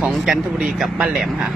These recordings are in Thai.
ของจันทบุรีกับบ้านแหลมค่ะ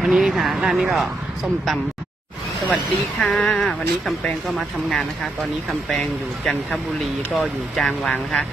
วันนี้ค่ะร้านนี้ก็ส้มตำสวัสดีค่ะ วันนี้คำแปงก็มาทำงานนะคะ ตอนนี้คำแปงอยู่จันทบุรีก็อยู่จางวางนะคะ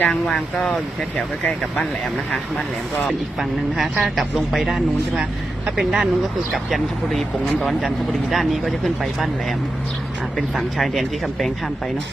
จางวางก็อยู่แถวๆใกล้ๆกับบ้านแหลมนะคะ บ้านแหลมก็เป็นอีกฝั่งหนึ่งนะคะ ถ้ากลับลงไปด้านนู้นใช่ไหมถ้าเป็นด้านนู้นก็คือกลับจันทบุรีปงน้ำร้อนจันทบุรีด้านนี้ก็จะขึ้นไปบ้านแหลมอ่าเป็นฝั่งชายแดนที่คำแปงข้ามไปเนาะ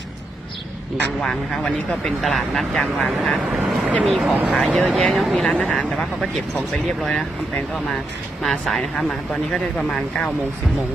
จางวางนะคะ วันนี้ก็เป็นตลาดนัดจางวางนะคะก็จะมีของขายเยอะแยะเนาะมีร้านอาหาร แต่ว่าเขาก็เก็บของไปเรียบร้อยนะคำแปงก็มามาสายนะคะ มาตอนนี้ก็ได้ประมาณ9ก้าโมงสิบโมง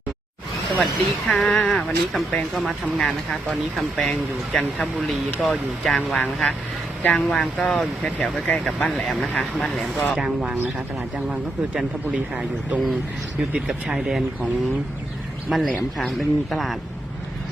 สวัสดีค่ะ วันนี้คำแปงก็มาทำงานนะคะ ตอนนี้คำแปงอยู่จันทบุรีก็อยู่จางวางนะคะจางวางก็อยู่แถวๆใกล้ๆกับบ้านแหลมนะคะ บ้านแหลมก็จางวางนะคะ ตลาดจางวางก็คือจันทบุรีค่ะอยู่ตรงอยู่ติดกับชายแดนของบ้านแหลมค่ะ เป็นตลาด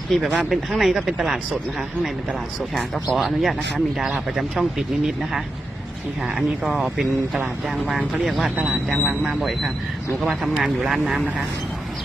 ที่แบบว่าเป็นข้างในก็เป็นตลาดสดนะคะ ข้างในเป็นตลาดสดค่ะ ก็ขออนุญาตนะคะ มีดาราประจำช่องติดนิดๆนะคะนี่ค่ะ อันนี้ก็เป็นตลาดจางวางเขาเรียกว่าตลาดจางวางมาบ่อยค่ะ หนูก็มาทำงานอยู่ร้านน้ำนะคะ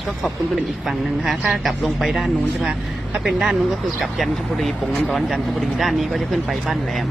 ก็ขอบคุณเป็นอีกฝั่งหนึ่งนะคะ ถ้ากลับลงไปด้านนู้นใช่ไหมถ้าเป็นด้านนู้นก็คือกลับจันทบุรีปงน้ำร้อนจันทบุรีด้านนี้ก็จะขึ้นไปบ้านแหลม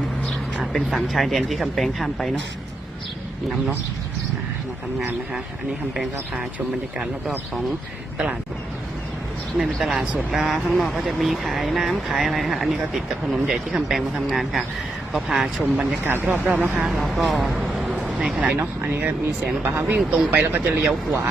อ่า เป็นฝั่งชายแดนที่คำแปงข้ามไปเนาะน้ำเนาะมาทำงานนะคะ อันนี้คำแปงก็พาชมบรรยากาศรอบๆของตลาด ในเป็นตลาดสดแล้วข้างนอกก็จะมีขายน้ำขายอะไรนะคะอันนี้ก็ติดกับถนนใหญ่ที่คำแปงมาทำงานค่ะ ก็พาชมบรรยากาศรอบๆนะคะแล้วก็ในขณะเนาะอันนี้ก็มีแสงหรือเปล่าคะวิ่งตรงไปแล้วก็จะเลี้ยวขวา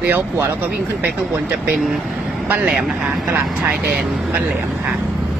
เลี้ยวขวาแล้วก็วิ่งขึ้นไปข้างบนจะเป็นบ้านแหลมนะคะ ตลาดชายแดนบ้านแหลมค่ะ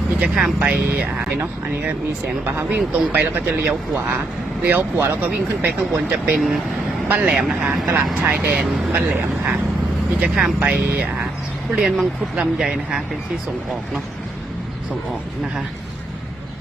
ที่จะข้ามไปอ่าเนาะอันนี้ก็มีแสงหรือเปล่าคะวิ่งตรงไปแล้วก็จะเลี้ยวขวาเลี้ยวขวาแล้วก็วิ่งขึ้นไปข้างบนจะเป็นบ้านแหลมนะคะ ตลาดชายแดนบ้านแหลมค่ะ ที่จะข้ามไปอ่า ทุเรียนมังคุดลำใหญ่นะคะ เป็นที่ส่งออกเนาะส่งออกนะคะ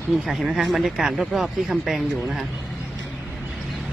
นี่ค่ะเห็นไหมคะบรรยากาศรอบๆที่คำแปงอยู่นะคะ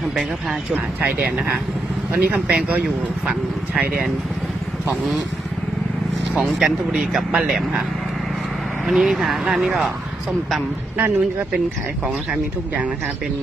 คำแปงก็พาชมชายแดนนะคะ ตอนนี้คำแปงก็อยู่ฝั่งชายแดนของของจันทบุรีกับบ้านแหลมค่ะ วันนี้ค่ะด้านนี้ก็ ส้มตำด้านนู้นก็เป็นขายของนะคะ มีทุกอย่างนะคะ เป็น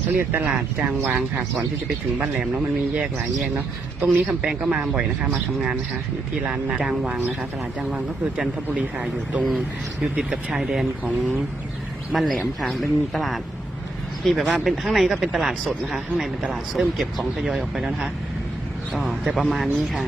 เขาเรียกตลาดจางวางค่ะ ก่อนที่จะไปถึงบ้านแหลมเนาะ มันมีแยกหลายแยกเนาะ ตรงนี้คำแปงก็มาบ่อยนะคะ มาทำงานนะคะ อยู่ที่ร้านนะจางวางนะคะ ตลาดจางวางก็คือจันทบุรีค่ะ อยู่ตรงอยู่ติดกับชายแดนของบ้านแหลมค่ะ เป็นตลาดที่แบบว่าเป็นข้างในก็เป็นตลาดสดนะคะ ข้างในเป็นตลาดสด เริ่มเก็บของทยอยออกไปแล้วนะคะ ก็จะประมาณนี้ค่ะ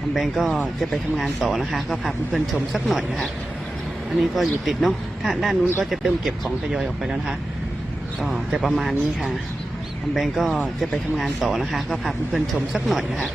คำแบงก็จะไปทำงานต่อนะคะ ก็พาเพื่อนๆชมสักหน่อยนะคะ อันนี้ก็อยู่ติดเนาะถ้าด้านนู้นก็จะเริ่มเก็บของทยอยออกไปแล้วนะคะ ก็จะประมาณนี้ค่ะคำแบงก็จะไปทำงานต่อนะคะ ก็พาเพื่อนๆชมสักหน่อยนะคะ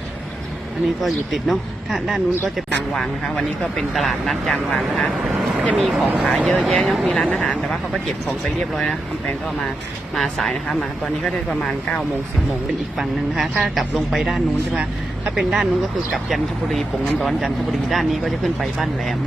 อันนี้ก็อยู่ติดเนาะถ้าด้านนู้นก็จะจางวางนะคะ วันนี้ก็เป็นตลาดนัดจางวางนะคะ ก็จะมีของขายเยอะแยะเนาะมีร้านอาหาร แต่ว่าเขาก็เก็บของไปเรียบร้อยนะคำแปงก็มามาสายนะคะ มาตอนนี้ก็ได้ประมาณ9ก้าโมงสิบโมงเป็นอีกฝั่งหนึ่งนะคะ ถ้ากลับลงไปด้านนู้นใช่ไหมถ้าเป็นด้านนู้นก็คือกลับจันทบุรีปงน้ำร้อนจันทบุรีด้านนี้ก็จะขึ้นไปบ้านแหลม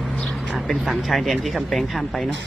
อ่าเป็นฝั่งชายแดนที่คำแปงข้ามไปเนาะ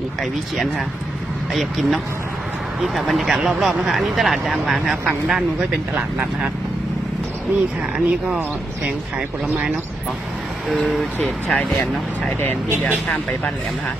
มีไก่วิเชียนค่ะใครอยากกินเนาะนี่ค่ะบรรยากาศรอบๆนะคะ อันนี้ตลาดยางวางนะคะฝั่งด้านนู้นก็เป็นตลาดนัดนะคะ นี่ค่ะ อันนี้ก็แผงขายผลไม้เนาะอ๋อคือเขตชายแดนเนาะชายแดนที่จะข้ามไปบ้านแหลมนะคะ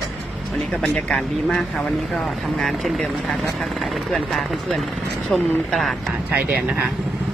วันนี้ก็บรรยากาศดีมากค่ะ วันนี้ก็ทำงานเช่นเดิมนะคะก็ทักทายเพื่อนๆพาเพื่อนๆชมตลาดชายแดนนะคะ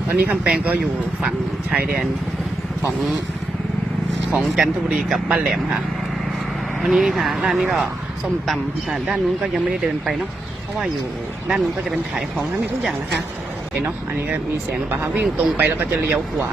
ตอนนี้คำแปงก็อยู่ฝั่งชายแดนของของจันทบุรีกับบ้านแหลมค่ะ วันนี้ค่ะด้านนี้ก็ส้มตำค่ะด้านนู้นก็ยังไม่ได้เดินไปเนาะเพราะว่าอยู่ด้านนู้นก็จะเป็นขายของทั้งมีทุกอย่างนะคะ เห็นเนาะอันนี้ก็มีแสงหรือเปล่าคะวิ่งตรงไปแล้วก็จะเลี้ยวขวา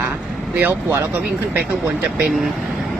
เลี้ยวขวาแล้วก็วิ่งขึ้นไปข้างบนจะเป็น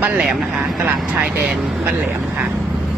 บ้านแหลมนะคะ ตลาดชายแดนบ้านแหลมค่ะ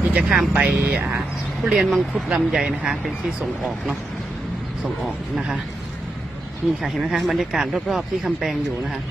ที่จะข้ามไปอ่าทุเรียนมังคุดลำไยนะคะ เป็นที่ส่งออกเนาะส่งออกนะคะนี่ค่ะเห็นไหมคะบรรยากาศรอบๆที่คำแปงอยู่นะคะ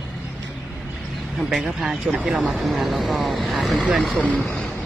คำแปงก็พาชมที่เรามาทำงานแล้วก็พาเพื่อนๆชม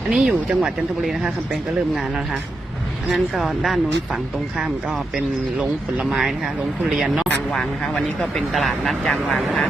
อันนี้อยู่จังหวัดจันทบุรีนะคะคำแปงก็เริ่มงานแล้วนะคะ อันนั้นก็ด้านนู้นฝั่งตรงข้ามก็เป็นลงผลไม้นะคะลงทุเรียนเนาะจางวางนะคะ วันนี้ก็เป็นตลาดนัดจางวางนะคะ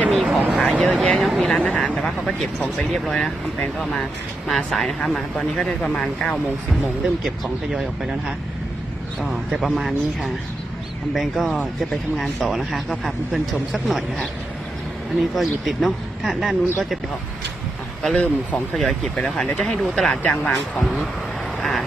จะมีของขายเยอะแยะเนาะมีร้านอาหาร แต่ว่าเขาก็เก็บของไปเรียบร้อยนะคำแปงก็มามาสายนะคะ มาตอนนี้ก็ได้ประมาณ9ก้าโมงสิบโมงเริ่มเก็บของทยอยออกไปแล้วนะคะก็จะประมาณนี้ค่ะคำแปงก็จะไปทำงานต่อนะคะ ก็พาเพื่อนๆชมสักหน่อยนะคะอันนี้ก็อยู่ติดเนาะถ้าด้านนู้นก็จะเป็นอะก็เริ่มของทยอยเก็บไปแล้วค่ะเดี๋ยวจะให้ดูตลาดจางวางของ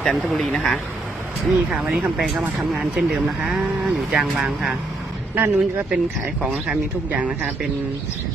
จันทบุรีนะคะ นี่ค่ะ วันนี้คำแปงก็มาทำงานเช่นเดิมนะคะ อยู่จางวางค่ะ ด้านนู้นก็เป็นขายของนะคะมีทุกอย่างนะคะ เป็น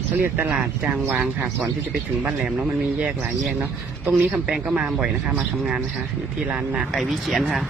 เขาเรียกตลาดจางวางค่ะ ก่อนที่จะไปถึงบ้านแหลมเนาะมันมีแยกหลายแยกเนาะตรงนี้คำแปงก็มาบ่อยนะคะ มาทำงานนะคะ อยู่ที่ร้านนาไก่วิเชียนค่ะ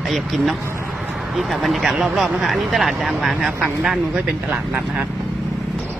ใครอยากกินเนาะนี่ค่ะบรรยากาศรอบๆนะคะอันนี้ตลาดยางวางนะคะฝั่งด้านนู้นก็เป็นตลาดนัดนะคะ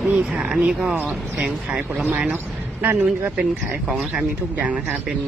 นี่ค่ะ อันนี้ก็แผงขายผลไม้เนาะ ด้านนู้นก็เป็นขายของนะคะมีทุกอย่างนะคะ เป็น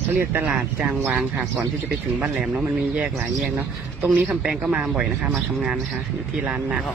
เขาเรียกตลาดจางวางค่ะก่อนที่จะไปถึงบ้านแหลมเนาะมันมีแยกหลายแยกเนาะตรงนี้คำแปลงก็มาบ่อยนะคะ มาทำงานนะคะ อยู่ที่ร้านนาก็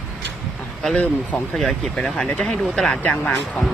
อะก็เริ่มของทยอยเก็บไปแล้วค่ะเดี๋ยวจะให้ดูตลาดจางวางของ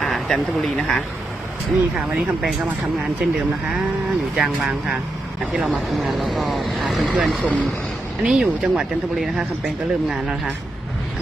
อ่าจันทบุรีนะคะ นี่ค่ะ วันนี้คำแปลงก็มาทำงานเช่นเดิมนะคะ อยู่จางวางค่ะที่เรามาทำงานแล้วก็พาเพื่อนๆชม อันนี้อยู่จังหวัดจันทบุรีนะคะคำแปลงก็เริ่มงานแล้วนะคะ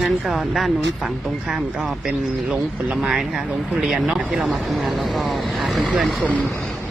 งั้นก็ด้านนู้นฝั่งตรงข้ามก็เป็นลงผลไม้นะคะลงทุเรียนเนาะที่เรามาทำงานแล้วก็พาเพื่อนๆชม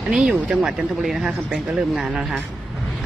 อันนี้อยู่จังหวัดจันทบุรีนะคะคำแปลงก็เริ่มงานแล้วนะคะ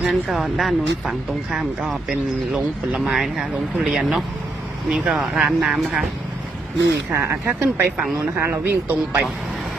งั้นก็ด้านนู้นฝั่งตรงข้ามก็เป็นลงผลไม้นะคะลงทุเรียนเนาะนี่ก็ร้านน้ำนะคะนี่ค่ะถ้าขึ้นไปฝั่งนู้นนะคะ เราวิ่งตรงไป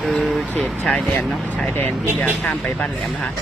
คือเขตชายแดนเนาะชายแดนที่จะข้ามไปบ้านแหลมนะคะ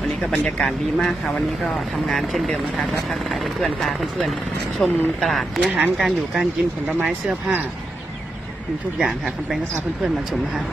วันนี้ก็บรรยากาศดีมากค่ะ วันนี้ก็ทำงานเช่นเดิมนะคะก็ทักทายเพื่อนๆพาเพื่อนๆชมตลาดมีอาหารการอยู่การกินผลไม้เสื้อผ้ามีทุกอย่างค่ะคำแปงก็พาเพื่อนๆมาชมนะคะ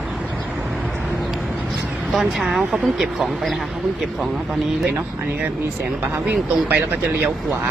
ตอนเช้าเขาเพิ่งเก็บของไปนะคะเขาเพิ่งเก็บของแล้วตอนนี้เลยเนาะอันนี้ก็มีแสงหรือเปล่าคะวิ่งตรงไปแล้วก็จะเลี้ยวขวา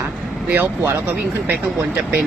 เลี้ยวขวาแล้วก็วิ่งขึ้นไปข้างบนจะเป็น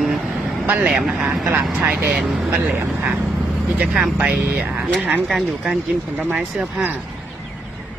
บ้านแหลมนะคะ ตลาดชายแดนบ้านแหลมค่ะ ที่จะข้ามไปอาหารการอยู่การกินผลไม้เสื้อผ้า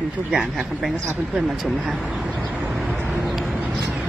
มีทุกอย่างค่ะคำแปงก็พาเพื่อนๆมาชมนะคะ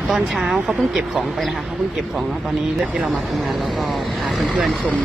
ตอนเช้าเขาเพิ่งเก็บของไปนะคะเขาเพิ่งเก็บของแล้วตอนนี้เลือกที่เรามาทำงานแล้วก็พาเพื่อนๆชม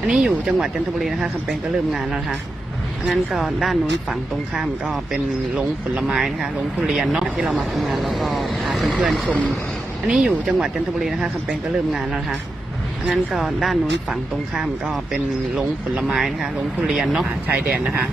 อันนี้อยู่จังหวัดจันทบุรีนะคะคำแปงก็เริ่มงานแล้วนะคะงั้นก็ด้านนู้นฝั่งตรงข้ามก็เป็นลงผลไม้นะคะลงทุเรียนเนาะที่เรามาทำงานแล้วก็พาเพื่อนๆชม อันนี้อยู่จังหวัดจันทบุรีนะคะคำแปลงก็เริ่มงานแล้วนะคะงั้นก็ด้านนู้นฝั่งตรงข้ามก็เป็นลงผลไม้นะคะลงทุเรียนเนาะชายแดนนะคะ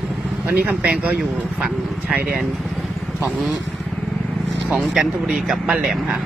ตอนนี้คำแปลงก็อยู่ฝั่งชายแดนของของจันทบุรีกับบ้านแหลมค่ะ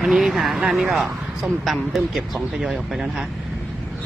วันนี้ค่ะด้านนี้ก็ส้มตำเริ่มเก็บของทยอยออกไปแล้วนะคะ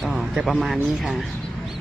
ก็จะประมาณนี้ค่ะ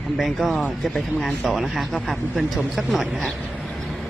คำแปลงก็จะไปทำงานต่อนะคะ ก็พาเพื่อนๆชมสักหน่อยนะคะ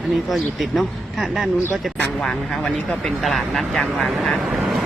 อันนี้ก็อยู่ติดเนาะถ้าด้านนู้นก็จะจางวางนะคะ วันนี้ก็เป็นตลาดนัดจางวางนะคะ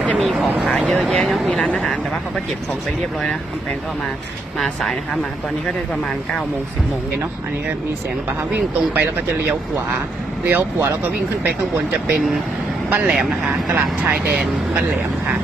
จะมีของขายเยอะแยะเนาะมีร้านอาหาร แต่ว่าเขาก็เก็บของไปเรียบร้อยนะคำแปงก็มามาสายนะคะมาตอนนี้ก็ได้ประมาณ9ก้าโมงสิบโมงเนาะอันนี้ก็มีแสงหรือเปล่าคะวิ่งตรงไปแล้วก็จะเลี้ยวขวาเลี้ยวขวาแล้วก็วิ่งขึ้นไปข้างบนจะเป็นบ้านแหลมนะคะ ตลาดชายแดนบ้านแหลมค่ะ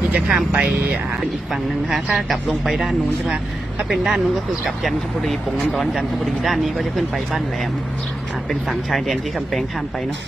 ที่จะข้ามไปอ่าเป็นอีกฝั่งหนึ่งนะคะถ้ากลับลงไปด้านนู้นใช่ไหมถ้าเป็นด้านนู้นก็คือกลับจันทบุรีปงน้ำร้อนจันทบุรีด้านนี้ก็จะขึ้นไปบ้านแหลมอ่าเป็นฝั่งชายแดนที่คำแปงข้ามไปเนาะ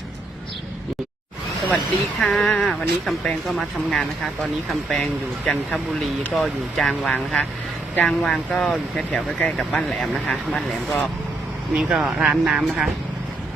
สวัสดีค่ะ วันนี้คำแปงก็มาทำงานนะคะ ตอนนี้คำแปงอยู่จันทบุรีก็อยู่จางวางนะคะ จางวางก็อยู่แถวๆใกล้ๆกับบ้านแหลมนะคะ บ้านแหลมก็นี่ก็ร้านน้ำนะคะ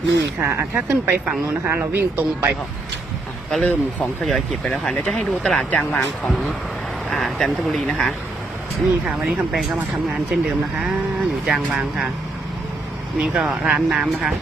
นี่ค่ะะถ้าขึ้นไปฝั่งนู้นนะคะ เราวิ่งตรงไปก็เริ่มของทยอยเก็บไปแล้วค่ะเดี๋ยวจะให้ดูตลาดจางวางของอ่าจันทบุรีนะคะ นี่ค่ะ วันนี้คำแปงก็มาทำงานเช่นเดิมนะคะ อยู่จางวางค่ะ นี่ก็ร้านน้ำนะคะ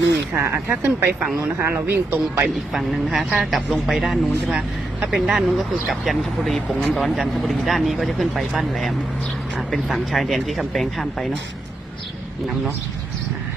นี่ค่ะะถ้าขึ้นไปฝั่งนู้นนะคะ เราวิ่งตรงไปอีกฝั่งหนึ่งนะคะ ถ้ากลับลงไปด้านนู้นใช่ไหมถ้าเป็นด้านนู้นก็คือกลับจันทบุรีปงน้ำร้อนจันทบุรีด้านนี้ก็จะขึ้นไปบ้านแหลมอ่าเป็นฝั่งชายแดนที่คำแปลงข้ามไปเนาะน้ำเนาะ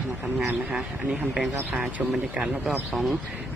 มาทำงานนะคะ อันนี้คำแปลงก็พาชมบรรยากาศรอบๆของ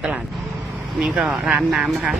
ตลาด นี่ก็ร้านน้ำนะคะ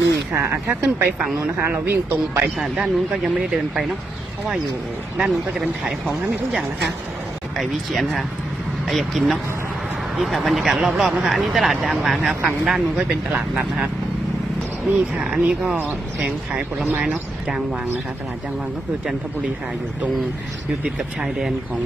นี่ค่ะะถ้าขึ้นไปฝั่งนู้นนะคะ เราวิ่งตรงไปค่ะ ด้านนู้นก็ยังไม่ได้เดินไปเนาะเพราะว่าอยู่ด้านนู้นก็จะเป็นขายของนะมีทุกอย่างนะคะไก่วิเชียนค่ะใครอยากกินเนาะ นี่ค่ะบรรยากาศรอบๆนะคะ อันนี้ตลาดยางวางนะคะฝั่งด้านนู้นก็เป็นตลาดนัดนะคะ นี่ค่ะ อันนี้ก็แผงขายผลไม้เนาะจางวางนะคะ ตลาดจางวางก็คือจันทบุรีค่ะอยู่ตรงอยู่ติดกับชายแดนของ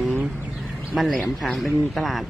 บ้านแหลมค่ะ เป็นตลาด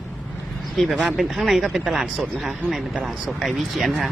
ที่แบบว่าเป็นข้างในก็เป็นตลาดสดนะคะ ข้างในเป็นตลาดสดไก่วิเชียนค่ะ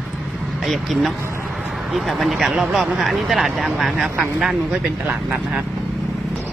ใครอยากกินเนาะนี่ค่ะบรรยากาศรอบๆนะคะ อันนี้ตลาดยางวางนะคะฝั่งด้านนู้นก็เป็นตลาดนัดนะคะ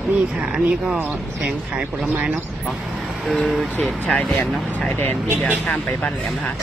นี่ค่ะ อันนี้ก็แผงขายผลไม้เนาะ คือเขตชายแดนเนาะชายแดนที่จะข้ามไปบ้านแหลมนะคะ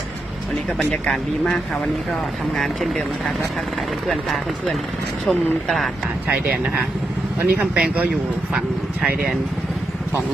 วันนี้ก็บรรยากาศดีมากค่ะ วันนี้ก็ทำงานเช่นเดิมนะคะก็ทักทายเพื่อนๆพาเพื่อนๆชมตลาดอ่าชายแดนนะคะ วันนี้คำแปลงก็อยู่ฝั่งชายแดนของ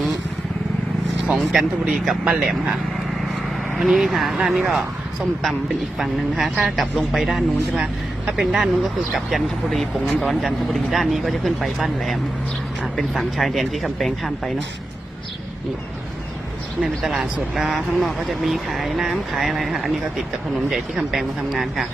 ของจันทบุรีกับบ้านแหลมค่ะ วันนี้ค่ะด้านนี้ก็ส้มตำเป็นอีกฝั่งหนึ่งนะคะ ถ้ากลับลงไปด้านนู้นใช่ไหมถ้าเป็นด้านนู้นก็คือกลับจันทบุรีปงน้ำร้อนจันทบุรีด้านนี้ก็จะขึ้นไปบ้านแหลมอ่าเป็นฝั่งชายแดนที่คำแปลงข้ามไปเนาะนี่ ในตลาดสดแล้วข้างนอกก็จะมีขายน้ำขายอะไรค่ะ อันนี้ก็ติดกับถนนใหญ่ที่คำแปลงมาทำงานค่ะ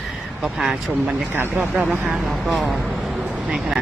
ก็พาชมบรรยากาศรอบๆนะคะ แล้วก็ในขณะ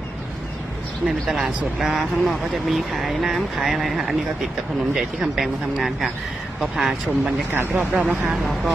ในตลาดสดแล้วข้างนอกก็จะมีขายน้ำขายอะไรค่ะ อันนี้ก็ติดกับถนนใหญ่ที่คำแปลงมาทำงานค่ะ ก็พาชมบรรยากาศรอบๆนะคะ แล้วก็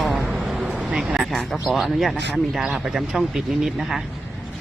ในขณะค่ะ ก็ขออนุญาตนะคะ มีดาราประจำช่องติดนิดๆนะคะ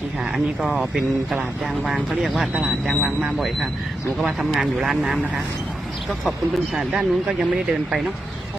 นี่ค่ะ อันนี้ก็เป็นตลาดยางวางเขาเรียกว่าตลาดยางวางมาบ่อยค่ะ หนูก็มาทำงานอยู่ร้านน้ำนะคะ ก็ขอบคุณคุณสารด้านนู้นก็ยังไม่ได้เดินไปเนาะ